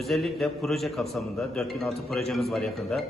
özellikle proje kapsamında 4006 projemiz var yakında.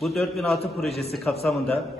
Bu 4006 projesi kapsamında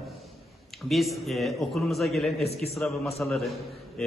biz e, okulumuza gelen eski sıra ve masaları e,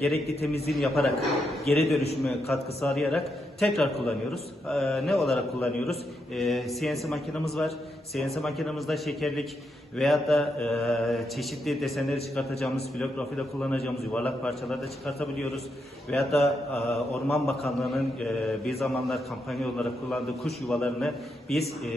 gerekli temizliğini yaparak, geri dönüşüme katkı sağlayarak tekrar kullanıyoruz. E, ne olarak kullanıyoruz? E, CNC makinemiz var. CNC makinemizde şekerlik veyahut da e, çeşitli desenleri çıkartacağımız, filografide kullanacağımız yuvarlak parçaları da çıkartabiliyoruz. Veyahut da e, Orman Bakanlığı'nın e, bir zamanlar kampanya olarak kullandığı kuş yuvalarını biz e,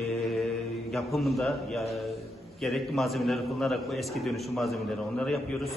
yapımında ya, gerekli malzemeleri kullanarak bu eski dönüşüm malzemeleri onları yapıyoruz.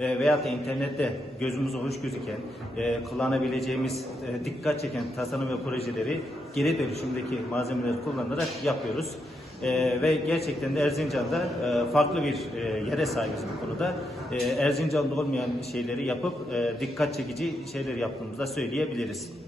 E, veyahut da internette gözümüze hoş gözüken e, kullanabileceğimiz e, dikkat çeken tasarım ve projeleri geri dönüşümdeki malzemeleri kullanarak yapıyoruz. E, ve gerçekten de Erzincan'da e, farklı bir e, yere sahibiz bu konuda. E, Erzincan'da olmayan şeyleri yapıp e, dikkat çekici şeyler yaptığımızda söyleyebiliriz.